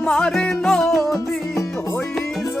আমার নদী হইল।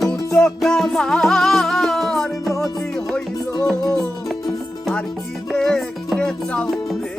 দু চোখ আমার নদী হইল। আর কি দেখতে চাও রে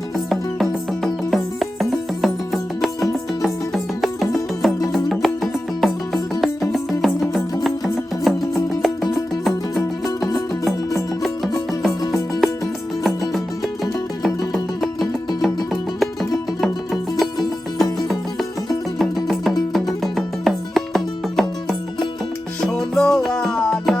ষোলো আনা।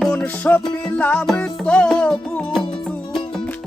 মন সপিলাম তবু দুঃখ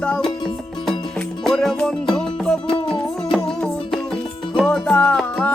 দাও। ওরে বন্ধু, তবু দুঃখ দাও।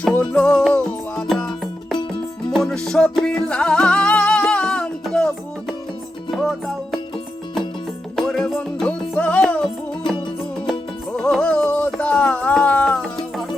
ষোলো আনা। মন সপিলাম তবু দুঃখ দাও। ওরে বন্ধু, তবু দুঃখ দাও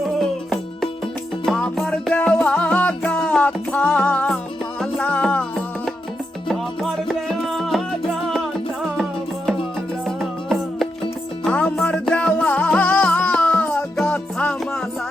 আমার দেওয়া গাথা মালা আমার দেওয়া গাথা মালা আমার দেওয়া গাথা মালা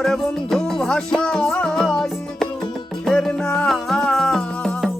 ওরে বন্ধু ভাষাই দুঃখের নাও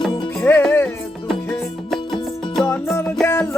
দুঃখে দুঃখে জন্ম গেল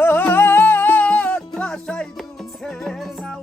ভাষাই দুঃখের নাও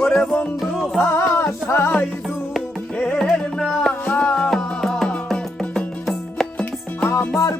ওরে বন্ধু ভাষাই দুঃখের না আমার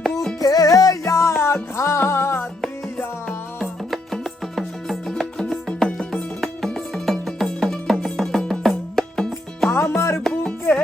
আমার বুকে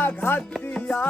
আঘাত দিয়া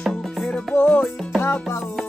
সুখের বইটা পাও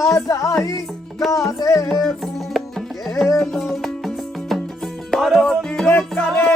সাজাই কালে গেল কালে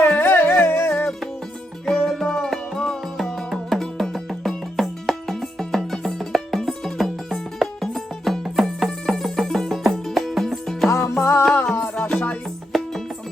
আমার আশাই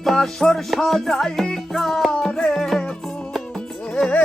বাসর সাজাই কারে বুকে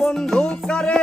বন্ধু কারে